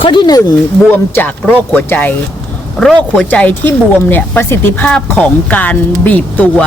ข้อที่หนึ่งบวมจากโรคหัวใจ โรคหัวใจที่บวมเนี่ยประสิทธิภาพของการบีบตัว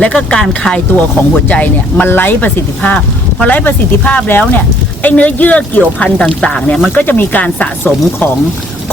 และก็การคลายตัวของหัวใจเนี่ยมันไร้ประสิทธิภาพ พอไร้ประสิทธิภาพแล้วเนี่ยไอ้เนื้อเยื่อเกี่ยวพันต่างๆเนี่ยมันก็จะมีการสะสมของ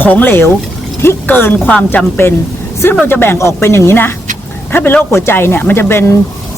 ของเหลวที่เกินความจำเป็น ซึ่งเราจะแบ่งออกเป็นอย่างนี้นะ ถ้าเป็นโรคหัวใจเนี่ยมันจะเป็น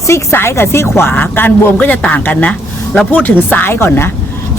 ซีกซ้ายกับซีกขวา การบวมก็จะต่างกันนะ เราพูดถึงซ้ายก่อนนะ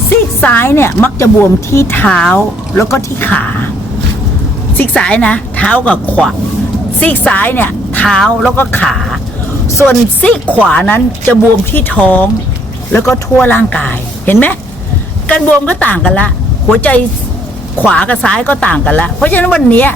ซีกซ้ายเนี่ยมักจะบวมที่เท้าแล้วก็ที่ขาซีกซ้ายนะ เท้ากับขวาซีกซ้ายเนี่ย เท้าแล้วก็ขา ส่วนซีกขวานั้นจะบวมที่ท้อง แล้วก็ทั่วร่างกายเห็นไหมการบวมก็ต่างกันละ หัวใจขวากับซ้ายก็ต่างกันละ เพราะฉะนั้นวันนี้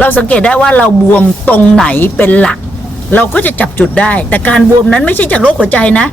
เราสังเกตได้ว่าเราบวมตรงไหนเป็นหลัก เราก็จะจับจุดได้ แต่การบวมนั้นไม่ใช่จากโรคหัวใจนะ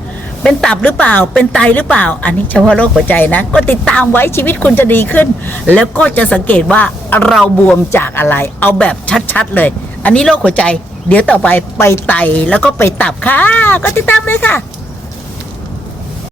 เป็นตับหรือเปล่า เป็นไตหรือเปล่า อันนี้เฉพาะโรคหัวใจนะ ก็ติดตามไว้ชีวิตคุณจะดีขึ้น แล้วก็จะสังเกตว่าเราบวมจากอะไร เอาแบบชัดๆเลย อันนี้โรคหัวใจ เดี๋ยวต่อไปไปไตแล้วก็ไปตับค่ะ ก็ติดตามเลยค่ะ